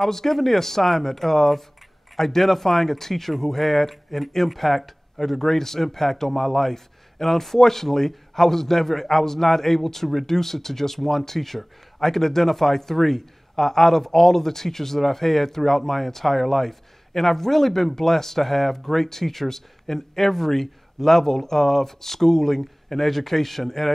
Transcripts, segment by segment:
I was given the assignment of identifying a teacher who had an impact or the greatest impact on my life. And unfortunately, I was never, I was not able to reduce it to just one teacher. I could identify three uh, out of all of the teachers that I've had throughout my entire life. And I've really been blessed to have great teachers in every level of schooling and education, and I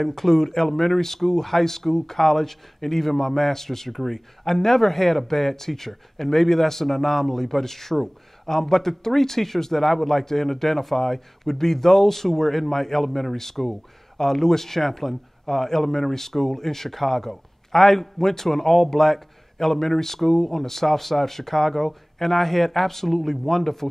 include elementary school, high school, college, and even my master's degree. I never had a bad teacher, and maybe that's an anomaly, but it's true. Um, but the three teachers that I would like to identify would be those who were in my elementary school, uh, Lewis Champlin uh, Elementary School in Chicago. I went to an all black elementary school on the south side of Chicago, and I had absolutely wonderful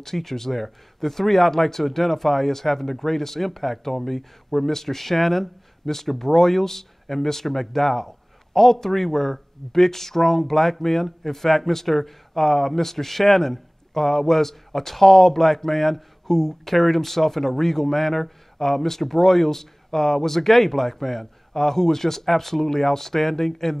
teachers there. The three I'd like to identify as having the greatest impact on me were Mr. Shannon, Mr. Broyles, and Mr. McDowell. All three were big, strong black men. In fact, Mr. Uh, Mr. Shannon uh, was a tall black man who carried himself in a regal manner. Uh, Mr. Broyles uh, was a gay black man uh, who was just absolutely outstanding. And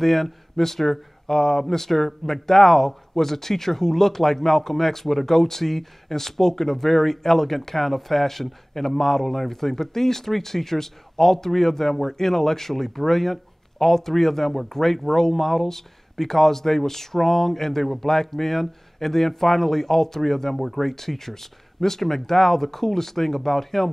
then Mr uh, Mr. McDowell was a teacher who looked like Malcolm X with a goatee and spoke in a very elegant kind of fashion and a model and everything. But these three teachers, all three of them were intellectually brilliant. All three of them were great role models because they were strong and they were black men. And then finally, all three of them were great teachers. Mr. McDowell, the coolest thing about him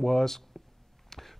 was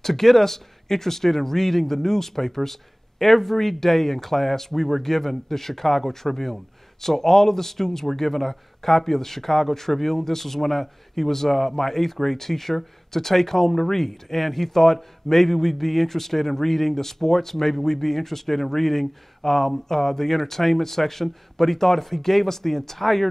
to get us interested in reading the newspapers, Every day in class, we were given the Chicago Tribune. So all of the students were given a copy of the Chicago Tribune. This was when I, he was uh, my eighth grade teacher to take home to read. And he thought maybe we'd be interested in reading the sports, maybe we'd be interested in reading um, uh, the entertainment section. But he thought if he gave us the entire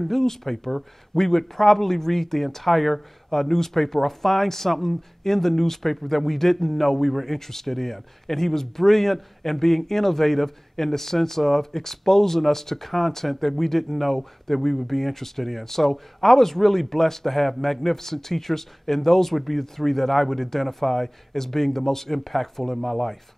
newspaper, we would probably read the entire uh, newspaper or find something in the newspaper that we didn't know we were interested in. And he was brilliant and being innovative in the sense of exposing us to content that we didn't know that we would be interested in. So I was really blessed to have magnificent teachers, and those would be the three that I would identify as being the most impactful in my life.